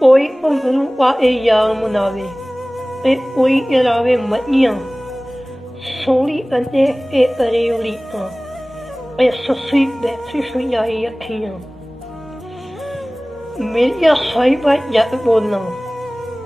ਕੋਈ ਉਹਨੂੰ ਪਾਏ ਯਾਰ ਮਨਾਵੇ ਤੇ ਕੋਈ ਇਰਾਵੇ ਮਈਆਂ ਸੋਹਣੀ ਅੰਨੇ ਇਹ ਕਰੇ ਉਲੀਆਂ ਇਹ ਸੱਸੀ ਬੈਠੀ ਸੁਈਆਈ ਅੱਖੀਆਂ। ਮੇਰੀਆਂ ਸਾਈਬਾਂ ਜੱਟ ਬੋਲਣਾ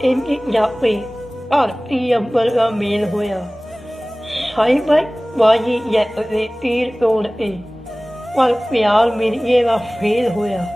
ਇੰਨੀ ਜਾਪੇ ਹਰ ਅੰਬਰ ਦਾ ਮੇਲ ਹੋਇਆ। ਸਾਈਬਾਂ ਬਾਜੀ ਜੱਟ ਦੇ ਤੀਰ ਤੋੜ ਕੇ, ਪਰ ਪਿਆਰ ਮੇਰੀਏ ਦਾ ਫੇਲ ਹੋਇਆ।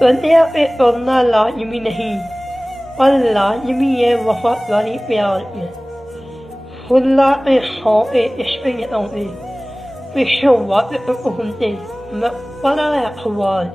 ਕੰਨਿਆ पे करना लाजमी नहीं पर लाजमी है वफादारी प्यार है ਫੁੱਲਾ ਤੇ ਸੌ ਤੇ ਇਸ਼ਕ ਆਉਂਦੇ ਪਿੱਛੋਂ ਵੱਧ ਹੁੰਦੇ ਮੈਂ ਪੜਾ ਅਖਬਾਰ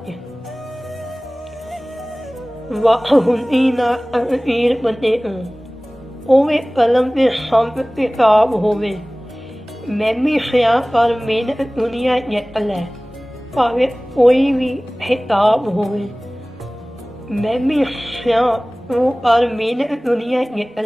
ਵਾਹ ਹੁੰਦੀ ਨਾ ਅਖੀਰ ਬੰਦੇ ਨੂੰ ਉਵੇਂ ਕਲਮ ਦੇ ਸੰਗ ਕਿਤਾਬ ਹੋਵੇ ਮੈਂ ਵੀ ਸਿਆ ਪਰ ਮਿਹਨਤ ਦੁਨੀਆ ਜਿੱਤ ਲੈ ਭਾਵੇਂ ਕੋਈ ਵੀ ਖਿਤਾਬ ਹੋਵੇ। ਮੈਂ ਵੀ ਸਿਆ ਉਹ ਪਰ ਮਿਹਨਤ ਦੁਨੀਆ ਜਿੱਤ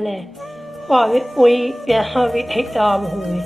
ਭਾਵੇਂ ਕੋਈ ਐਸਾ ਵੀ ਖਿਤਾਬ ਹੋਵੇ,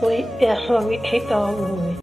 ਕੋਈ ਐਸਾ ਵੀ ਖਿਤਾਬ ਹੋਵੇ।